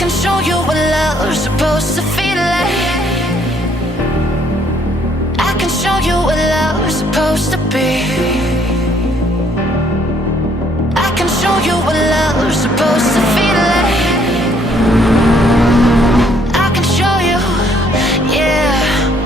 can show you what love's supposed to feel like. I can show you what love's supposed to be. I can show you what love's supposed to feel like. I can show you, yeah.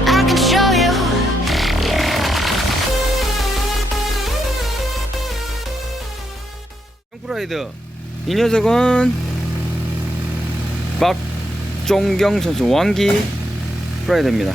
I can show you. 프라이드 이 녀석은 박종경 선수 왕기 프라이드입니다.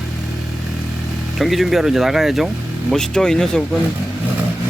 경기 준비하러 이제 나가야죠. 멋있죠? 이 녀석은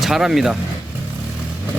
잘합니다.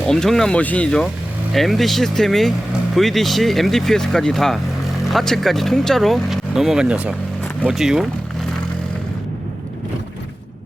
엄청난 머신이죠. MD 시스템이 VDC, MDPS까지 다 하체까지 통짜로 넘어간 녀석. 멋지죠?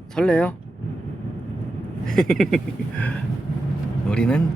설레요? 우리는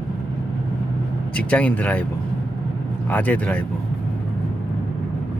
직장인 드라이버, 아재 드라이버.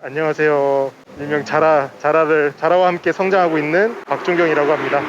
안녕하세요. 일명 자라 자라를 자라와 함께 성장하고 있는 박종경이라고 합니다.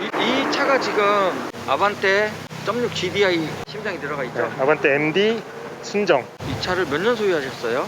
이, 이 차가 지금 아반떼 1.6 GDI 심장이 들어가 있죠. 네, 아반떼 MD 순정. 이 차를 몇 년 소유하셨어요?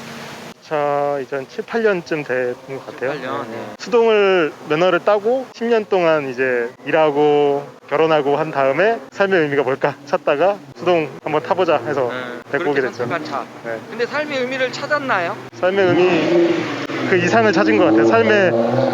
차 이제 한 7, 8년쯤 된 것 같아요. 7, 8년, 네. 네. 수동을 면허를 따고 10년 동안 이제 일하고 결혼하고 한 다음에 삶의 의미가 뭘까 찾다가 수동 한번 타보자 해서 데 그렇게 됐죠. 선택한 차. 네. 근데 삶의 의미를 찾았나요? 삶의 의미 그 이상을 찾은 것 같아요. 삶의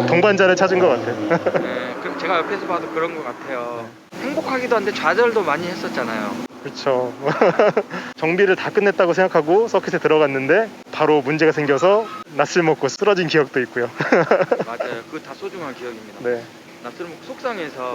동반자를 찾은 것 같아요. 네, 그 제가 옆에서 봐도 그런 것 같아요. 행복하기도 한데 좌절도 많이 했었잖아요. 그렇죠. 정비를 다 끝냈다고 생각하고 서킷에 들어갔는데 바로 문제가 생겨서 낯을 먹고 쓰러진 기억도 있고요. 맞아요. 그다 소중한 기억입니다. 네, 낯을 먹고 속상해서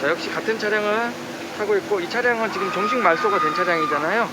자 역시 같은 차량을 타고 있고 이 차량은 지금 정식 말소가 된 차량이잖아요.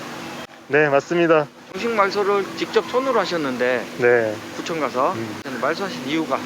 네 맞습니다. 정식 말소를 직접 손으로 하셨는데 네, 구청 가서 음. 말소하신 이유가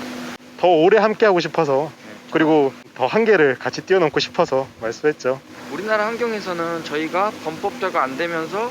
더 오래 함께 하고 싶어서 네, 그리고 더 한계를 같이 뛰어넘고 싶어서 말씀했죠. 우리나라 환경에서는 저희가 범법자가 안 되면서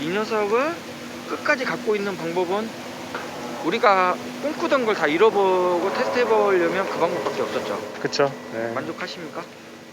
이 녀석을 끝까지 갖고 있는 방법은 우리가 꿈꾸던 걸 다 잃어보고 테스트 해보려면 그 방법밖에 없었죠. 그렇죠. 네. 만족하십니까?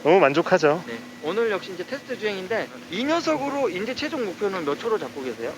너무 만족하죠. 네. 오늘 역시 이제 테스트 주행인데 이 녀석으로 이제 최종 목표는 몇 초로 잡고 계세요?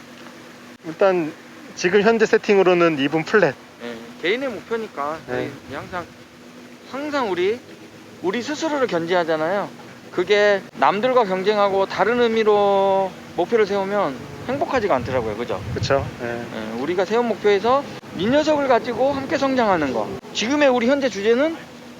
일단 지금 현재 세팅으로는 2분 플랫. 네. 개인의 목표니까 저희 네. 항상 항상 우리 우리 스스로를 견제하잖아요. 그게 남들과 경쟁하고 다른 의미로 목표를 세우면 행복하지가 않더라고요. 그죠? 그렇죠. 네. 예, 우리가 세운 목표에서 이 녀석을 가지고 함께 성장하는 거. 지금의 우리 현재 주제는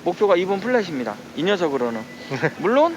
목표가 2분 플랫입니다. 이 녀석으로는. 물론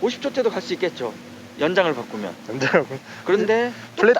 50초째도 갈 수 있겠죠. 연장을 바꾸면. 남자하고 그런데 플랫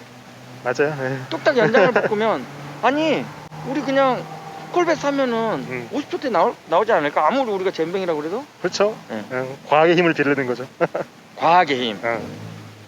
맞아요. 네. 뚝딱 연장을 바꾸면 아니 우리 그냥 콜백 사면은 음. 50초 때 나오, 나오지 않을까? 아무리 우리가 잼뱅이라고 그래도 그렇죠. 네. 그냥 과학의 힘을 빌리는 거죠. 과학의 힘. 어.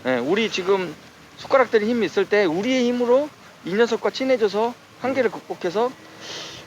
예, 우리 지금 숟가락들이 힘이 있을 때 우리의 힘으로 이 녀석과 친해져서 한계를 극복해서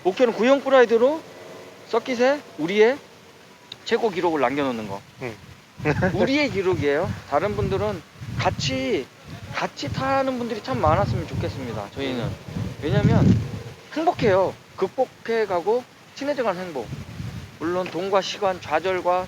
목표는 구형 프라이드로 서킷에 우리의 최고 기록을 남겨놓는 거. 음. 우리의 기록이에요. 다른 분들은 같이 같이 타는 분들이 참 많았으면 좋겠습니다. 저희는 왜냐면 행복해요. 극복해가고 친해져가는 행복. 물론 돈과 시간, 좌절과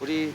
우리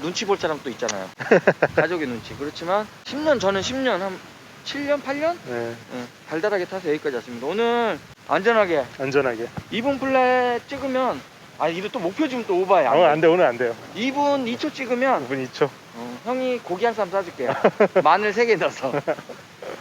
눈치 볼 사람 또 있잖아요. 가족의 눈치. 그렇지만 10년 저는 10년 한 7년, 8년 네. 예, 달달하게 타서 여기까지 왔습니다. 오늘 안전하게 안전하게. 2분 플랫 찍으면 아 이거 또 목표 지금 또 오바야. 어, 안 돼, 오늘 안 돼요. 2분 2초 찍으면 5분 2초. 어, 형이 고기 한 쌈 싸줄게요. 마늘 3개 넣어서.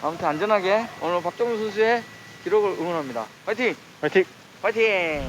아무튼 안전하게 오늘 박정우 선수의 기록을 응원합니다. 파이팅! 화이팅! 파이팅!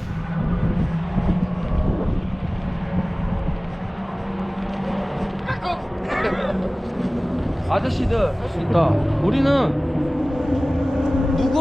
아저씨들 할 수 있다. 우리는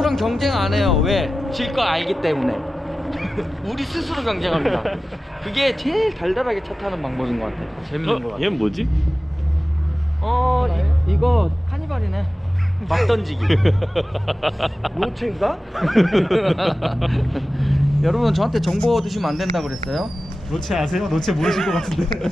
누구랑 경쟁 안 해요. 왜? 질거 알기 때문에. 우리 스스로 경쟁합니다. 그게 제일 달달하게 차 타는 방법인 것 같아요. 재밌는 것 같아요. 얘는 뭐지? 어, 이, 이거 카니발이네. 막 던지기. 로체인가? 여러분 저한테 정보 얻으시면 안 된다 그랬어요? 노체 아세요? 노체 모르실 것 같은데.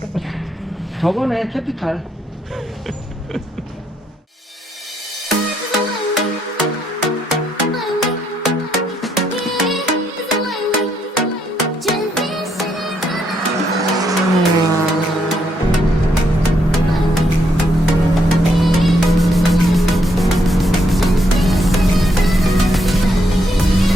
저거네 캐피탈.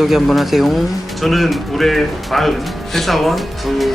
자기소개 한번 하세요. 저는 올해 마흔 회사원 두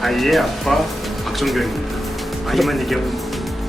아이의 아빠 박종경입니다. 아 이만 얘기하면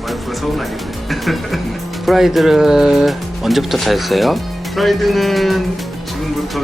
와이프가 서운하겠네. 프라이드를 언제부터 타셨어요? 프라이드는 지금부터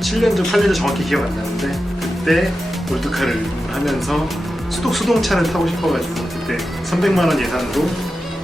7년 전, 8년 전 정확히 기억 안 나는데 그때 골드카를 하면서 수동 수동차를 타고 싶어가지고 그때 300만 원 예산으로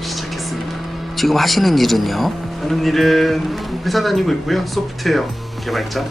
시작했습니다. 지금 하시는 일은요? 하는 일은 회사 다니고 있고요. 소프트웨어 개발자.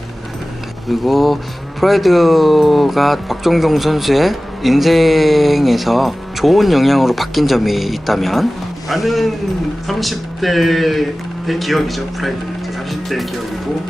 그리고 프라이드가 박종경 선수의 인생에서 좋은 영향으로 바뀐 점이 있다면 많은 30대의 기억이죠. 프라이드는 제 30대의 기억이고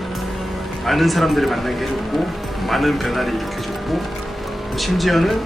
많은 사람들을 만나게 해줬고 많은 변화를 일으켜줬고 뭐 심지어는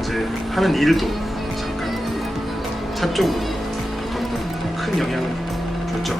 이제 하는 일도 잠깐 차 쪽으로 바꿨던 큰 영향을 줬죠.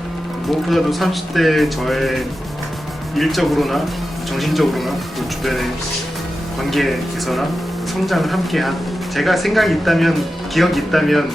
무엇보다도 30대 저의 일적으로나 정신적으로나 또 주변의 관계에서나 성장을 함께한 제가 생각이 있다면 기억이 있다면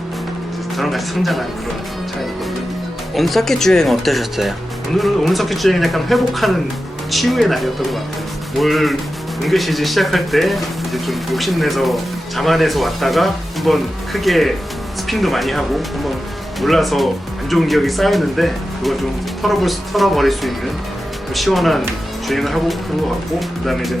저랑 같이 성장한 그런 차이거든요. 오늘 서킷 주행 어떠셨어요? 오늘은 오늘 서킷 주행은 약간 회복하는 치유의 날이었던 것 같아요. 올 공개 시즌 시작할 때 이제 좀 욕심내서 자만해서 왔다가 한번 크게 스핀도 많이 하고 한번 놀라서 안 좋은 기억이 쌓였는데 그걸 좀 털어볼 수, 털어버릴 수 있는 좀 시원한 주행을 하고 한것 같고 그다음에 이제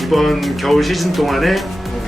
이번 겨울 시즌 동안에 뭐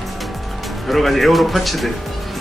여러 가지 에어로 파츠들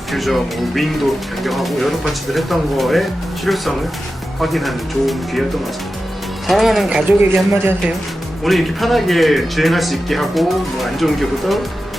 디퓨저, 뭐 윙도 변경하고 여러 파츠들 했던 거에 실효성을 확인하는 좋은 기회였던 것 같습니다. 사랑하는 가족에게 한마디 하세요. 오늘 이렇게 편하게 주행할 수 있게 하고 뭐 안 좋은 기억도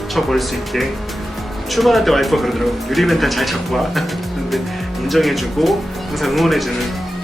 떨쳐버릴 수 있게 출발할 때 와이프가 그러더라고 유리 멘탈 잘 잡고 와 근데 인정해주고 항상 응원해주는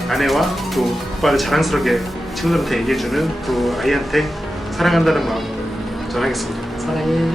아내와 또 오빠를 자랑스럽게 친구들한테 얘기해주는 또 아이한테 사랑한다는 마음 전하겠습니다 사랑해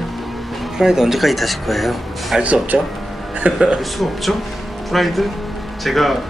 프라이드 언제까지 타실 거예요? 알 수 없죠? 알 수가 없죠 프라이드 제가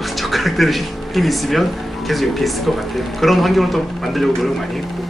젓가락 들을 힘 있으면 계속 옆에 있을 것 같아요 그런 환경을 또 만들려고 노력 많이 했고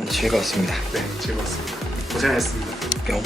오늘 즐거웠습니다. 네 즐거웠습니다 고생하셨습니다 뿅.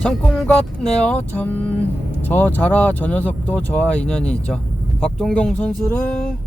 참 꿈 같네요. 참 저 자라 저 녀석도 저와 인연이 있죠. 박종경 선수를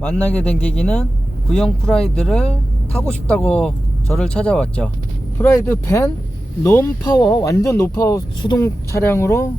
만나게 된 계기는 구형 프라이드를 타고 싶다고 저를 찾아왔죠. 프라이드 밴 놈파워 완전 노파워 수동 차량으로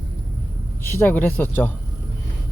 시작을 했었죠.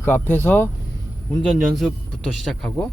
그 앞에서 운전 연습부터 시작하고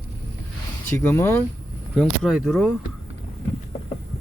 지금은 구형 프라이드로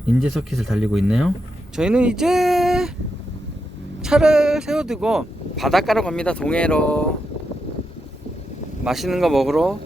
인제 서킷을 달리고 있네요. 저희는 이제 차를 세워두고 바닷가로 갑니다. 동해로 맛있는 거 먹으러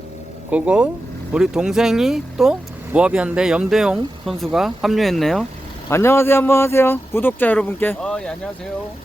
고고. 우리 동생이 또 모하비한데 염대용 선수가 합류했네요. 안녕하세요 한번 하세요. 구독자 여러분께 어, 예, 안녕하세요.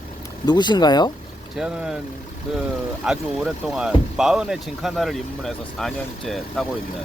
누구신가요? 저는 그 아주 오랫동안 마흔의 진카나를 입문해서 4년째 타고 있는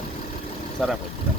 사람입니다.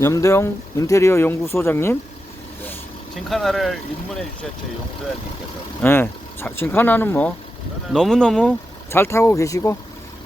염대용 인테리어 연구소장님. 진카나를 입문해 주셨죠, 용도현님께서. 네. 자, 지금 하나는 뭐 너무 너무 잘 타고 계시고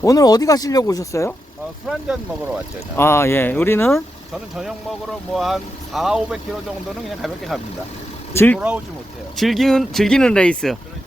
오늘 어디 가시려고 오셨어요? 어, 술 한잔 먹으러 왔죠. 저는. 아, 예. 우리는 저는 저녁 먹으러 뭐 한 4, 500km 정도는 그냥 가볍게 갑니다. 즐- 돌아오지 못해요. 즐기는 즐기는 레이스. 그렇죠.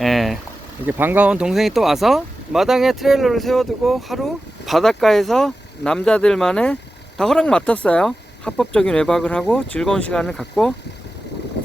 예. 이렇게 반가운 동생이 또 와서 마당에 트레일러를 세워두고 하루 바닷가에서 남자들만의 다 허락 맡았어요. 합법적인 외박을 하고 즐거운 시간을 갖고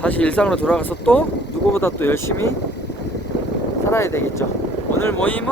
다시 일상으로 돌아가서 또 누구보다 또 열심히 살아야 되겠죠. 오늘 모임은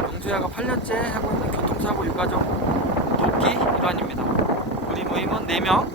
영수야가 8년째 하고 있는 교통사고 유가정 돕기 일환입니다. 우리 모임은 4명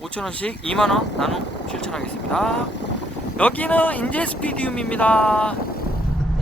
5천원씩 2만원 나눔 실천하겠습니다. 여기는 인제 스피디움입니다.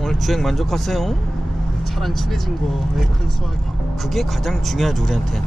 오늘 주행 만족하세요? 차랑 친해진 거에 큰 수확이 그게 가장 중요하죠 우리한테.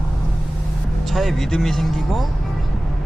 차에 믿음이 생기고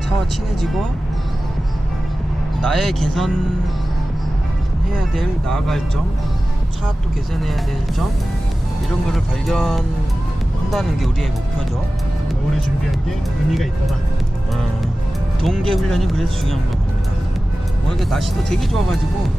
차와 친해지고 나의 개선해야 될 나아갈 점, 차 또 개선해야 될 점 이런 거를 발견한다는 게 우리의 목표죠. 올해 준비한 게 의미가 있더라 어, 동계 훈련이 그래서 중요한 거 봅니다. 오늘 이렇게 날씨도 되게 좋아가지고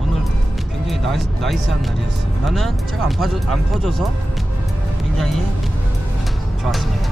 오늘 굉장히 나이스, 나이스한 날이었어. 나는 차가 안, 파져, 안 퍼져서 굉장히 좋았습니다.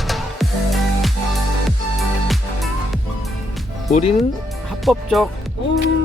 우리는 합법적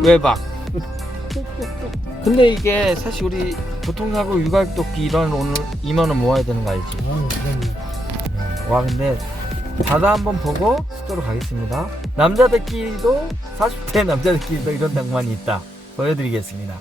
외박. 근데 이게 사실 우리 교통사고 유가족도끼 이런 오늘 2만 원 모아야 되는 거 알지? 아유, 그럼요. 와 근데 바다 한번 보고 숙소로 가겠습니다. 남자들끼리도 40대 남자들끼리도 이런 낭만이 있다. 보여드리겠습니다.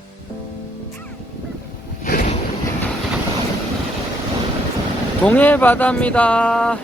동해 바다입니다.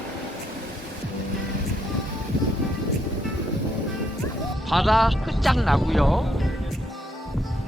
바다 끝장 나고요.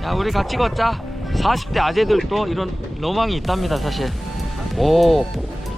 야 우리 같이 걷자. 40대 아재들도 이런 로망이 있답니다 사실. 오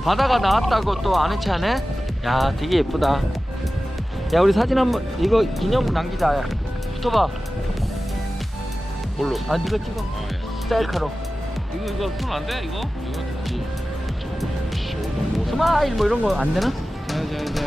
바다가 나왔다고 또 아는 체 하네? 야 되게 예쁘다 야 우리 사진 한번 이거 기념 남기자 야. 붙어봐 뭘로? 아 니가 찍어 셀카로 이거 이거 손 안 돼? 이거? 이거 됐지. 스마일 뭐 이런 거 안 되나? 자자자.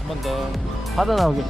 한 번 더. 바다 나오게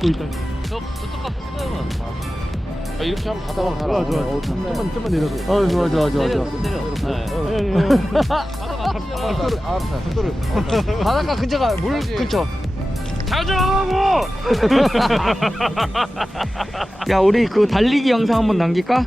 저 저쪽 가서 찍어요. 아, 이렇게 하면 바다가 좋아, 살아. 좋아. 어, 좀만, 좀만 내려서. 어 좋아 좋아 좋아 좋아 내려. 네. 아니, 아니, 아니. 바다가 알았어. 바닷가 근처가 물 근처 자주하고. 야 우리 그 달리기 영상 한번 남길까?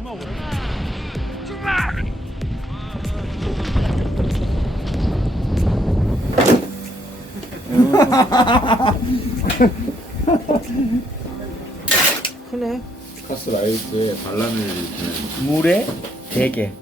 크네 카스 라이트에 반란을 일으키는. 물에 대게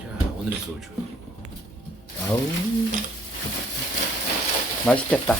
자 오늘의 소주. 아우 맛있겠다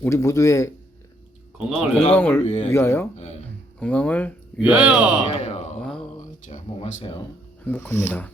우리 모두의 건강을, 건강을. 위하여? 네. 건강을 위하여. 위하여. 와우. 자 한번 마세요. 행복합니다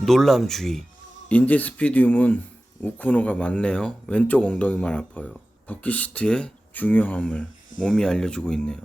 놀람 주의. 인디스피디움은 우코노가 많네요. 왼쪽 엉덩이만 아파요. 버킷시트의 중요함을 몸이 알려주고 있네요.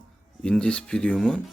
인디스피디움은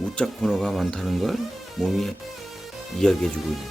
우짜 코너가 많다는 걸 몸이 이야기해주고 있네요.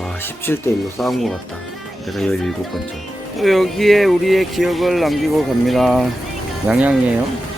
와 17대 1로 싸운 것 같다. 내가 17번째. 여기에 우리의 기억을 남기고 갑니다. 양양이에요